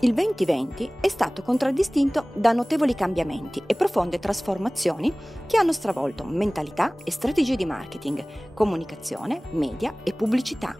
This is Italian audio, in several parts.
Il 2020 è stato contraddistinto da notevoli cambiamenti e profonde trasformazioni che hanno stravolto mentalità e strategie di marketing, comunicazione, media e pubblicità.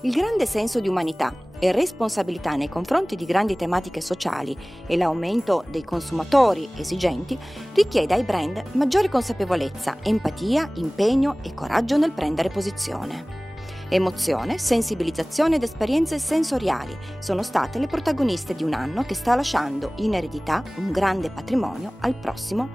Il grande senso di umanità e responsabilità nei confronti di grandi tematiche sociali e l'aumento dei consumatori esigenti richiede ai brand maggiore consapevolezza, empatia, impegno e coraggio nel prendere posizione. Emozione, sensibilizzazione ed esperienze sensoriali sono state le protagoniste di un anno che sta lasciando in eredità un grande patrimonio al prossimo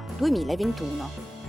2021.